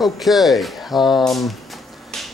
Okay, um,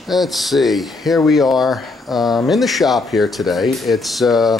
let's see. Here we are um, in the shop here today. It's uh,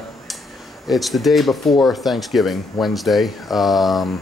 it's the day before Thanksgiving, Wednesday. Um,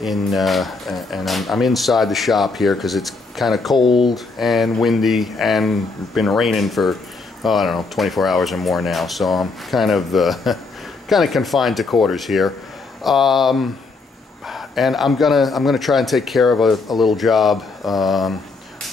in uh, and I'm, I'm inside the shop here because it's kind of cold and windy and been raining for oh, I don't know 24 hours or more now. So I'm kind of uh, kind of confined to quarters here. Um, and I'm gonna I'm gonna try and take care of a, a little job, um,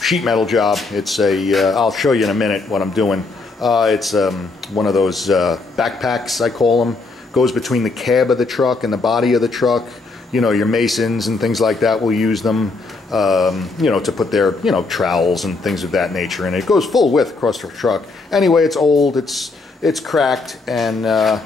sheet metal job. It's a uh, show you in a minute what I'm doing. Uh, it's um, one of those uh, backpacks I call them. Goes between the cab of the truck and the body of the truck. You know your masons and things like that will use them. Um, you know to put their you know trowels and things of that nature. And it goes full width across the truck. Anyway, it's old. It's it's cracked and uh,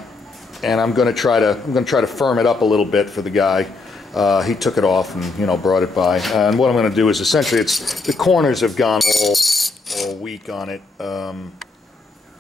and I'm to try to I'm going to try to firm it up a little bit for the guy. Uh, he took it off and you know brought it by. and what I'm going to do is essentially it's the corners have gone all all weak on it. Um,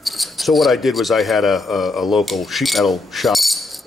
so what I did was I had a, a, a local sheet metal shop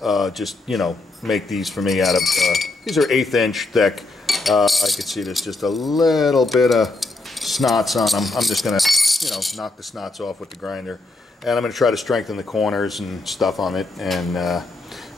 uh, just you know make these for me out of uh, these are eighth inch thick. Uh, I can see there's just a little bit of snots on them. I'm just going to you know knock the snots off with the grinder, and I'm going to try to strengthen the corners and stuff on it and uh,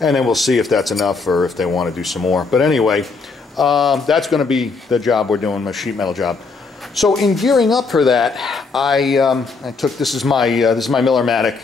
and then we'll see if that's enough or if they want to do some more. But anyway, um, that's going to be the job we're doing, my sheet metal job. So in gearing up for that, I, um, I took this is my uh, this is my Millermatic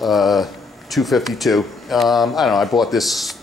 uh, 252. Um, I don't know. I bought this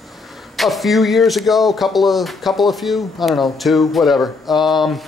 a few years ago, a couple of couple of few. I don't know, two, whatever. Um,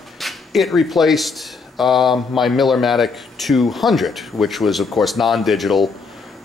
it replaced um, my Millermatic 200, which was of course non-digital,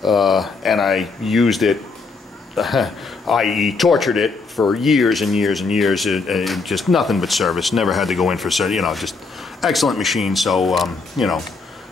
uh, and I used it i.e. tortured it for years and years and years. It, it just nothing but service. Never had to go in for service. You know, just excellent machine. So um, you know,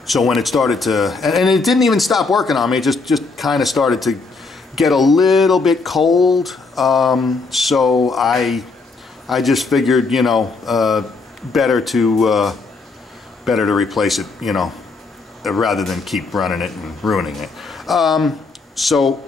so when it started to, and, and, it didn't even stop working on me. It just just kind of started to get a little bit cold. Um, so I I just figured, you know, uh, better to uh, better to replace it. You know, rather than keep running it and ruining it. Um, so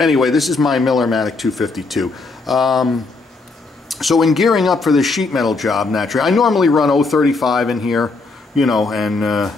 anyway, this is my Millermatic 252. Um, so in gearing up for this sheet metal job, naturally, I normally run 035 in here, you know, and uh,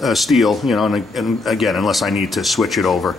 uh, steel, you know, and, and, again, unless I need to switch it over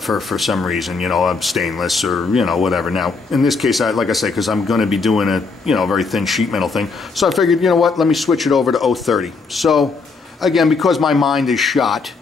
for, for some reason, you know, I'm stainless or, you know, whatever. Now, in this case, I, like I say, because I'm going to be doing a, you know, very thin sheet metal thing, so I figured, you know what, let me switch it over to 030. So, again, because my mind is shot,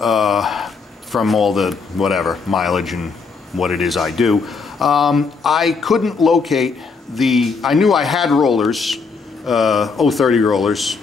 uh, from all the whatever mileage and what it is I do. Um, I couldn't locate the, I knew I had rollers, uh, 030 rollers.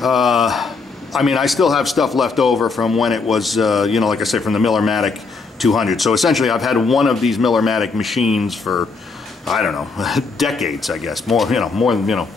Uh, I mean, I still have stuff left over from when it was, uh, you know, like I said, from the Millermatic 200. So essentially, I've had one of these Millermatic machines for, I don't know, decades, I guess. More, you know, more than, you know,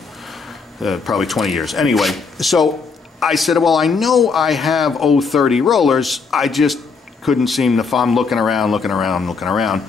uh, probably 20 years. Anyway, so I said, well, I know I have 030 rollers. I just couldn't seem to, I'm looking around, looking around, looking around.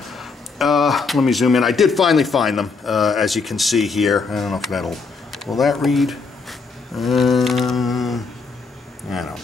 Uh, let me zoom in. I did finally find them, uh, as you can see here. I don't know if that'll, will that read? Um, I don't know.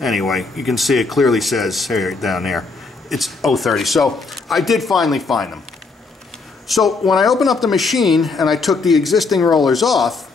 Anyway, you can see it clearly says here down there. It's 030. So I did finally find them. So when I opened up the machine and I took the existing rollers off,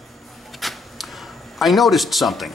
I noticed something.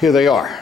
Here they are.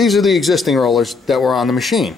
These are the existing rollers that were on the machine.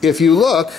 If you look,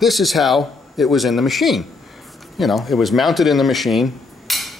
this is how it was in the machine. You know, it was mounted in the machine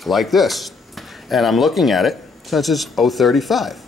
like this. And I'm looking at it, so it says 035.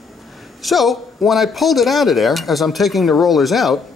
So when I pulled it out of there, as I'm taking the rollers out,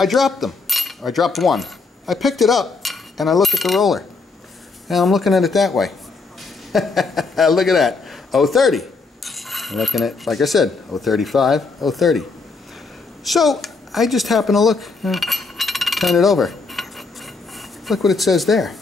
I dropped them. I dropped one. I picked it up and I look at the roller. And I'm looking at it that way. look at that. 030. I'm looking at, like I said, 035, 030. So I just happen to look, turn it over. Look what it says there,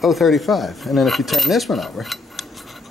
035. And then if you turn this one over,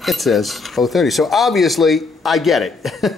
it says 030. So obviously, I get it. you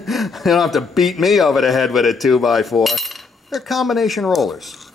don't have to beat me over the head with a 2x4. They're combination rollers.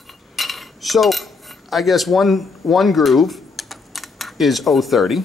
So I guess one, one groove is 030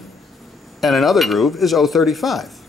and another groove is 035.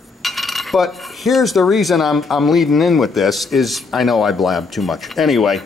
But here's the reason I'm, I'm leading in with this is I know I blab too much. Anyway,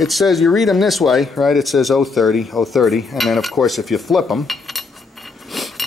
it says you read them this way, right? It says 030, 030, and then of course if you flip them,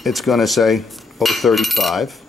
it's going to say 035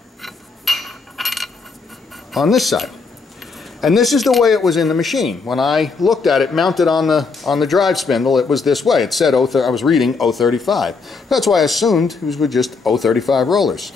on this side. And this is the way it was in the machine. When I looked at it mounted on the on the drive spindle, it was this way. It said 0, I was reading 035. That's why I assumed it was with just 035 rollers.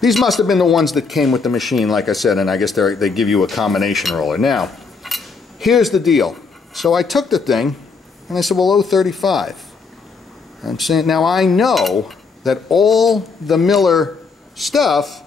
These must have been the ones that came with the machine, like I said, and I guess they give you a combination roller. Now, here's the deal. So I took the thing and I said, well, 035. I'm saying, now I know that all the Miller stuff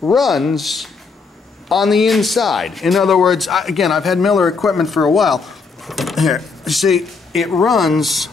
runs on the inside. In other words, I, again, I've had Miller equipment for a while. Here, you see, it runs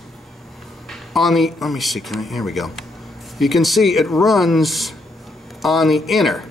on the, let me see, can I, here we go. You can see it runs on the inner.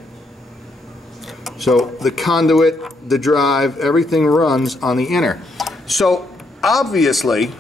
So the conduit, the drive, everything runs on the inner. So obviously,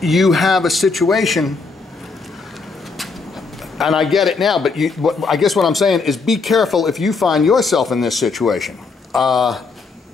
you have a situation and I get it now, but you, I guess what I'm saying is be careful if you find yourself in this situation. Uh,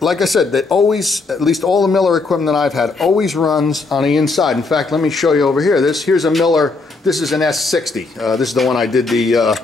like I said, that always, at least all the Miller equipment that I've had, always runs on the inside. In fact, let me show you over here. This Here's a Miller, this is an S60. Uh, this is the one I did the, uh,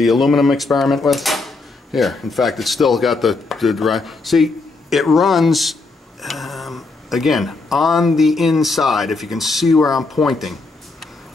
the aluminum experiment with. Here, in fact, it's still got the, the see, it runs, um, again, on the inside, if you can see where I'm pointing.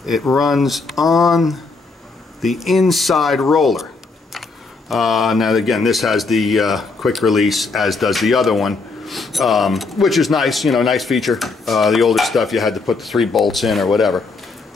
It runs on the inside roller. Uh, now again, this has the uh, quick release, as does the other one, um, which is nice, you know, nice feature. Uh, the older stuff, you had to put the three bolts in or whatever.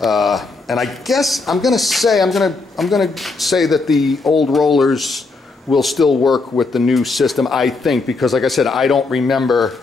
Uh, and I guess I'm going to say I'm going to I'm going to say that the old rollers will still work with the new system. I think because, like I said, I don't remember.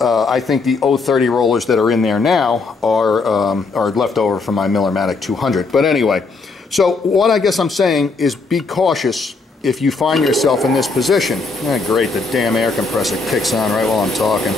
Uh, I think the O30 rollers that are in there now are um, are left over from my Millermatic 200. But anyway. So what I guess I'm saying is be cautious if you find yourself in this position. Eh, great, the damn air compressor kicks on right while I'm talking.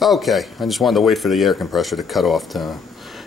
Okay, I just wanted to wait for the air compressor to cut off. To...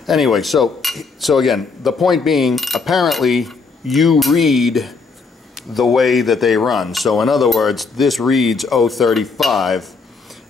Anyway, so so again, the point being, apparently you read the way that they run. So in other words, this reads 035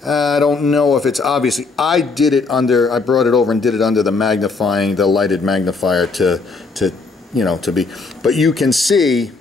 I don't know if it's obviously, I did it under, I brought it over and did it under the magnifying, the lighted magnifier to, to, you know, to be, but you can see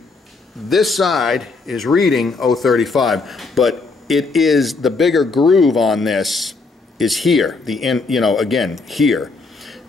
this side is reading 035, but it is, the bigger groove on this is here, the in, you know, again, here.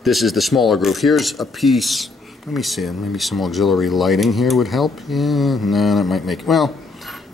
This is the smaller groove. Here's a piece, let me see, maybe some auxiliary lighting here would help. Yeah, no, that might make, well,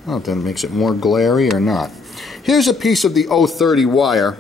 know if that makes it more glary or not. Here's a piece of the 030 wire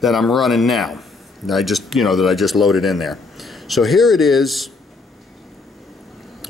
that I'm running now. That I just, you know, that I just loaded in there. So here it is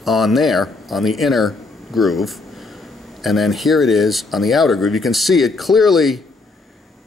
on there, on the inner groove, and then here it is on the outer groove. You can see it clearly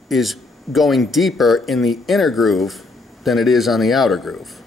is going deeper in the inner groove than it is on the outer groove.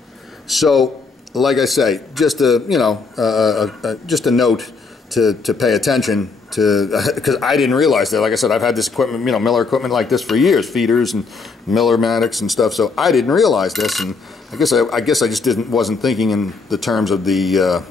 So, like I say, just a, you know, uh, uh, just a note to, to pay attention to because I didn't realize that. Like I said, I've had this equipment, you know, Miller equipment like this for years, feeders and Millermatics and stuff. So I didn't realize this, and I guess I, I guess I just didn't wasn't thinking in the terms of the, uh,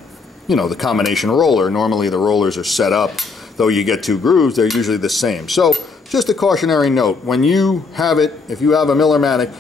you know, the combination roller. Normally the rollers are set up, though you get two grooves, they're usually the same. So just a cautionary note: when you have it, if you have a Millermatic,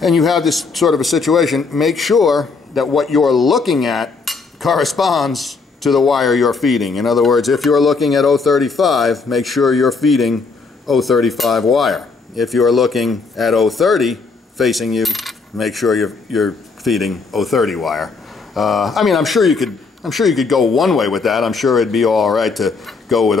and you have this sort of a situation, make sure that what you're looking at corresponds to the wire you're feeding. In other words, if you're looking at 035, make sure you're feeding 035 wire. If you're looking at 030 facing you, make sure you're, you're feeding 030 wire. Uh, I mean, I'm sure you could I'm sure you could go one way with that. I'm sure it'd be all right to go with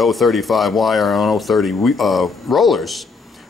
035 wire on 030 uh, rollers,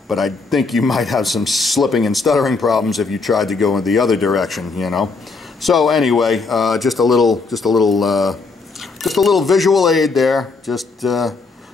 but I think you might have some slipping and stuttering problems if you tried to go in the other direction, you know. So anyway, uh, just a little, just a little uh, just a little visual aid there, just uh,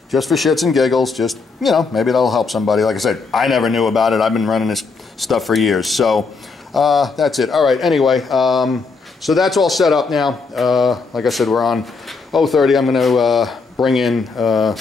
just for shits and giggles. Just you know, maybe that'll help somebody. Like I said, I never knew about it. I've been running this stuff for years. So uh, that's it. All right. Anyway, um, so that's all set up now. Uh, like I said, we're on 030. I'm going to uh, bring in uh,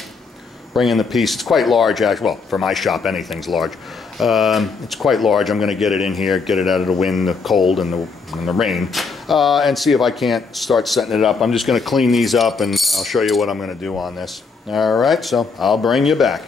bring in the piece. It's quite large, actually. Well, for my shop, anything's large. Um, it's quite large. I'm going to get it in here, get it out of the wind, the cold, and the, and the rain uh, and see if I can't start setting it up. I'm just going to clean these up and I'll show you what I'm going to do on this. All right, so I'll bring you back.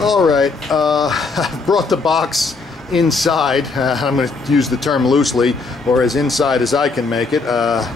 All right, uh, brought the box inside. Uh, I'm going to use the term loosely, or as inside as I can make it. Uh,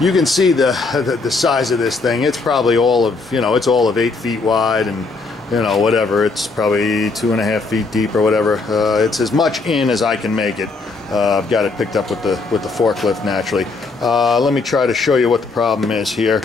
you can see the, the, the size of this thing. It's probably all of you know, it's all of eight feet wide, and you know, whatever. It's probably two and a half feet deep or whatever. Uh, it's as much in as I can make it. Uh, I've got it picked up with the with the forklift naturally. Uh, let me try to show you what the problem is here.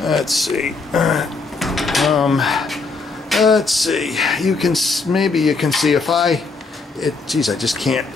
Let's see. Um, Let's see. You can maybe you can see if I. It. Geez, I just can't.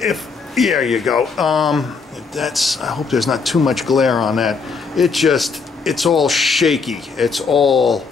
If there you go. Um, that's. I hope there's not too much glare on that. It just. It's all shaky. It's all.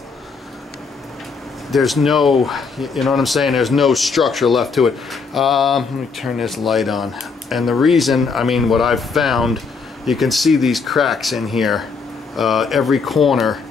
There's no. You know what I'm saying? There's no structure left to it. Um, let me turn this light on. And the reason, I mean, what I've found, you can see these cracks in here. Uh, every corner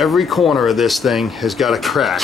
every corner of this thing has got a crack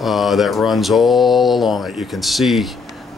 uh, that runs all along it. You can see,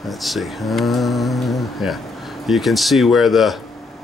let's see, uh, yeah, you can see where the,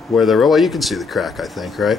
where the, well, you can see the crack, I think, right?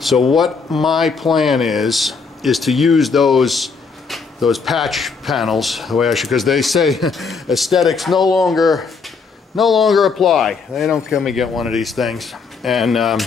So what my plan is, is to use those, those patch panels, the way I should, because they say aesthetics no longer, no longer apply. They don't come and get one of these things. And um,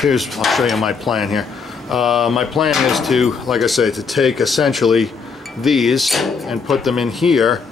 here's, I'll show you my plan here. Uh, my plan is to, like I say, to take essentially these and put them in here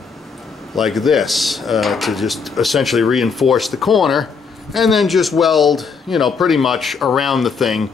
like this uh, to just essentially reinforce the corner and then just weld, you know, pretty much around the thing.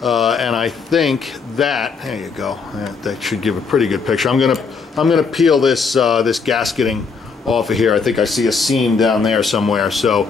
Uh, and I think that, there you go, that should give a pretty good picture. I'm gonna, I'm gonna peel this, uh, this gasketing off of here. I think I see a seam down there somewhere. So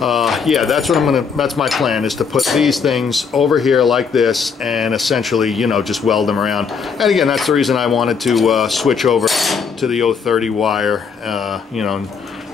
uh, yeah, that's what I'm gonna, that's my plan is to put these things over here like this and essentially, you know, just weld them around. And again, that's the reason I wanted to uh, switch over to the 030 wire, uh, you know,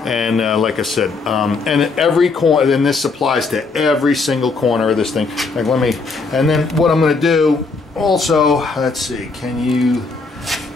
and uh, like I said, um, and every corner, and this applies to every single corner of this thing. Like let me, and then what I'm gonna do also, let's see, can you,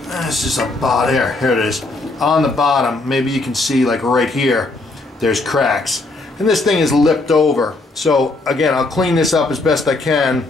this is a bot, here, here it is. On the bottom, maybe you can see like right here, there's cracks and this thing is lipped over. So again, I'll clean this up as best I can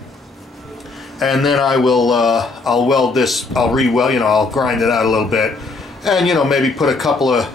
and then I will uh, I'll weld this I'll re-weld you know I'll grind it out a little bit and you know maybe put a couple of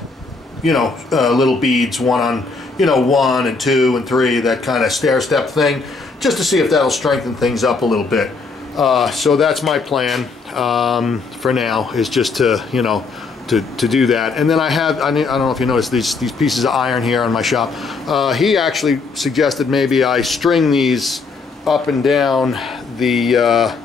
you know uh, little beads one on you know one and two and three that kind of stair step thing just to see if that'll strengthen things up a little bit uh, so that's my plan um, for now is just to you know to, to do that. And then I have, I, don't know if you noticed these, these pieces of iron here on my shop. Uh, he actually suggested maybe I string these up and down the, uh,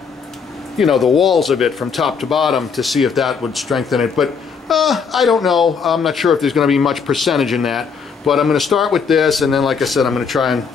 you know, the walls of it from top to bottom to see if that would strengthen it. But uh, I don't know. I'm not sure if there's going to be much percentage in that. But I'm going to start with this, and then, like I said, I'm going to try and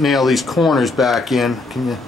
nail these corners back in. Can you?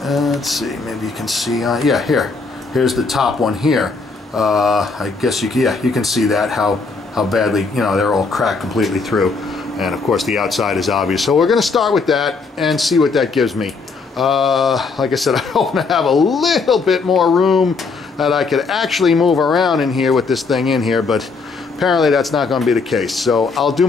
Uh, let's see. Maybe you can see. Uh, yeah, here. Here's the top one here uh, I guess you can, yeah, you can see that how how badly you know they're all cracked completely through. And of course the outside is obvious. So we're gonna start with that and see what that gives me. Uh, like I said I want to have a little bit more room that I could actually move around in here with this thing in here but apparently that's not going to be the case. So I'll do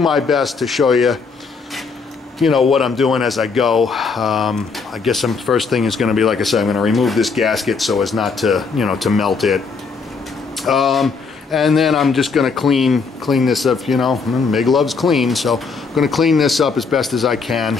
my best to show you you know what I'm doing as I go. Um, I guess the first thing is going to be like I said I'm going to remove this gasket so as not to you know to melt it um, and then I'm just going to clean clean this up, you know, Mig loves clean, so I'm going to clean this up as best as I can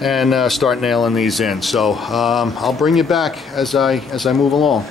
and uh, start nailing these in. So um, I'll bring you back as I as I move along.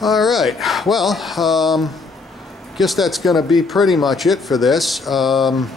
All right, well, um, guess that's going to be pretty much it for this. Um,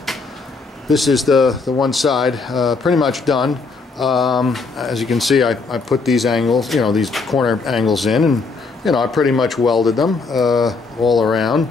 this is the, the one side, uh, pretty much done. Um, as you can see, I, I put these angles, you know, these corner angles in and you know, I pretty much welded them uh, all around,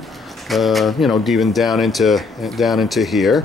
uh, you know, even down into down into here.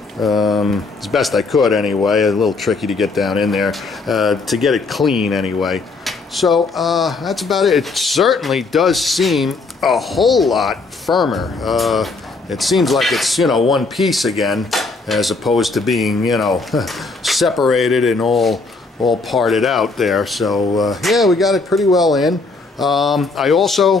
Um, as best I could anyway, a little tricky to get down in there, uh, to get it clean anyway. So uh, that's about it. It certainly does seem a whole lot firmer. Uh, it seems like it's, you know, one piece again, as opposed to being, you know, separated and all all parted out there. So uh, yeah, we got it pretty well in. Um, I also,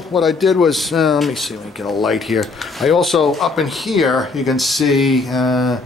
what I did was, uh, let me see, let me get a light here. I also, up in here, you can see, uh,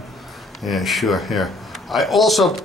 yeah, sure, here. I also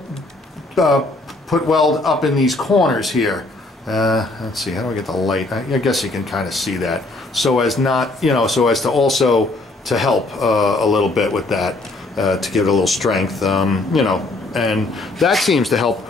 uh, put weld up in these corners here. uh, let's see, how do I get the light? I, I guess you can kind of see that. So as not, you know, so as to also to help uh, a little bit with that, uh, to give it a little strength, um, you know, and that seems to help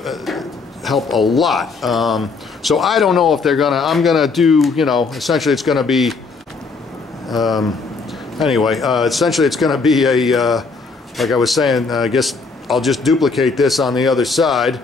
help a lot. Um, so I don't know if they're gonna. I'm gonna do, you know, essentially it's gonna be. Um, anyway, uh, essentially it's gonna be a, uh, like I was saying, I guess I'll just duplicate this on the other side.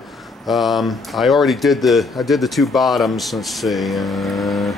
Um, I already did the I did the two bottoms. Let's see. Uh,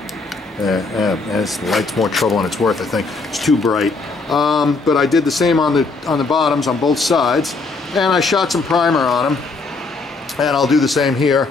yeah, yeah, this light's more trouble than it's worth. I think it's too bright. Um, but I did the same on the on the bottoms on both sides, and I shot some primer on them. And I'll do the same here.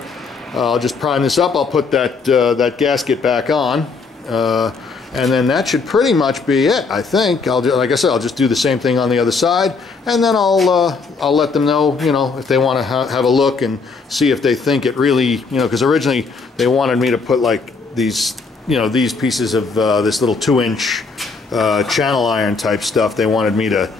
Uh, I'll just prime this up. I'll put that uh, that gasket back on. Uh, and then that should pretty much be it, I think. I'll do, like I said, I'll just do the same thing on the other side, and then I'll uh, I'll let them know, you know, if they want to ha have a look and see if they think it really, you know, because originally they wanted me to put like these, you know, these pieces of uh, this little two-inch uh, channel iron type stuff. They wanted me to,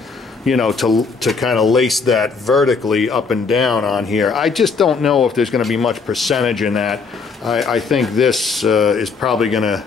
you know, to to kind of lace that vertically up and down on here. I just don't know if there's going to be much percentage in that. I, I think this uh, is probably going to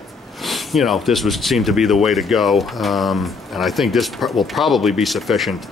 you know, this was seemed to be the way to go, um, and I think this pr will probably be sufficient.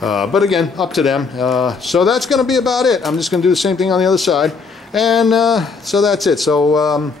Uh, but again, up to them. Uh, so that's going to be about it. I'm just going to do the same thing on the other side, and uh, so that's it. So um,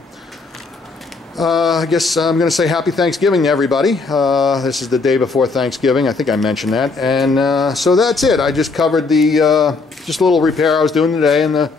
uh, I guess I'm going to say Happy Thanksgiving to everybody. Uh, this is the day before Thanksgiving. I think I mentioned that, and uh, so that's it. I just covered the just a little repair I was doing today, and the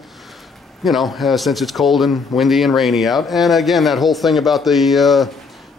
you know, uh, since it's cold and windy and rainy out. And again, that whole thing about the uh,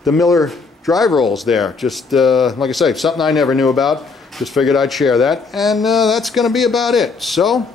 the Miller drive rolls there, just uh, like I say, something I never knew about. Just figured I'd share that, and uh, that's going to be about it. So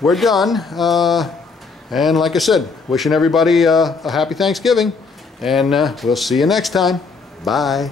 we're done. Uh, and like I said, wishing everybody uh, a happy Thanksgiving, and uh, we'll see you next time. Bye.